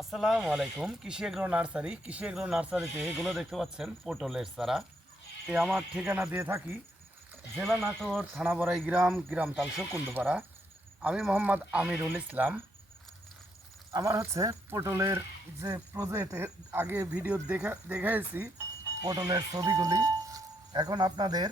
আসসালামু আলাইকুম। কৃষি এগ্রো নার্সারি, কৃষি এগ্রো নার্সারিতে এগুলো দেখতে পাচ্ছেন, পটলের চারা। তে আমার ঠিকানা দিয়ে থাকি, জেলা নাটোর থানা বড়াই গ্রাম গ্রাম তালসো কুন্দপাড়া। আমি মোহাম্মদ আমিরুল ইসলাম। আমার হচ্ছে পটলের যে প্রজেক্টে আগে ভিডিও দেখা, দেখাইছি, পটলের ছবিগুলি। এখন আপনাদের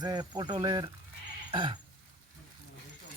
যে পটলের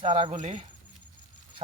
চারাগুলি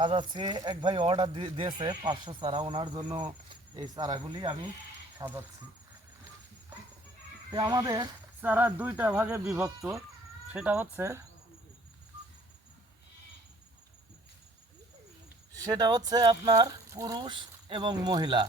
সাজাচ্ছি। এক ভাই অর্ডার দিয়েছে পাঁচশো চারা। ওনার জন্য এই চারাগুলি আমি সাজাচ্ছি। আমাদের চারা দুইটা ভাগে বিভক্ত। সেটা হচ্ছে সেটা হচ্ছে আপনার পুরুষ এবং মহিলা।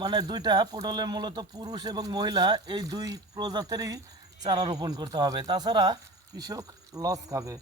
মানে দুইটা পটলের মূলত পুরুষ এবং মহিলা, এই দুই প্রজাতিরই চারা রোপণ করতে হবে। তাছাড়া কৃষক লস খাবে।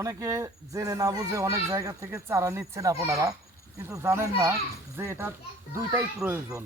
অনেকে জেনে না বুঝে অনেক জায়গা থেকে চারা নিচ্ছেন আপনারা, কিন্তু জানেন না যে এটা দুইটাই প্রয়োজন।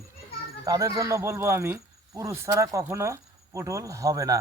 তাদের জন্য বলব আমি, পুরুষ চারা কখনো পটল হবে না।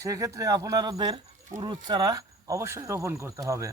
সেক্ষেত্রে আপনাদের পুরুষ চারা অবশ্যই রোপণ করতে হবে।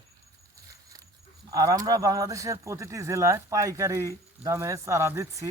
আর আমরা বাংলাদেশের প্রতিটি জেলায় পাইকারি দামে চারা দিচ্ছি।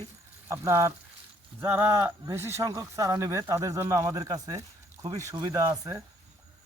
আপনার যারা বেশি সংখ্যক চারা নেবে, তাদের জন্য আমাদের কাছে খুবই সুবিধা আছে।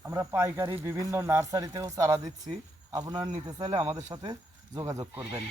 আমরা পাইকারি বিভিন্ন নার্সারিতেও চারা দিচ্ছি। আপনারা নিতে চাইলে আমাদের সাথে যোগাযোগ করবেন।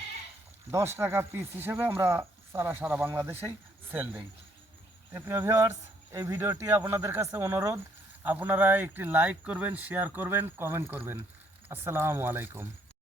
দশ টাকা পিস হিসেবে আমরা চারা সারা বাংলাদেশেই সেল দিই। তো প্রিয় ভিউয়ার্স এই ভিডিওটি আপনাদের কাছে অনুরোধ। আপনারা একটি লাইক করবেন শেয়ার করবেন কমেন্ট করবেন। আসসালামু আলাইকুম।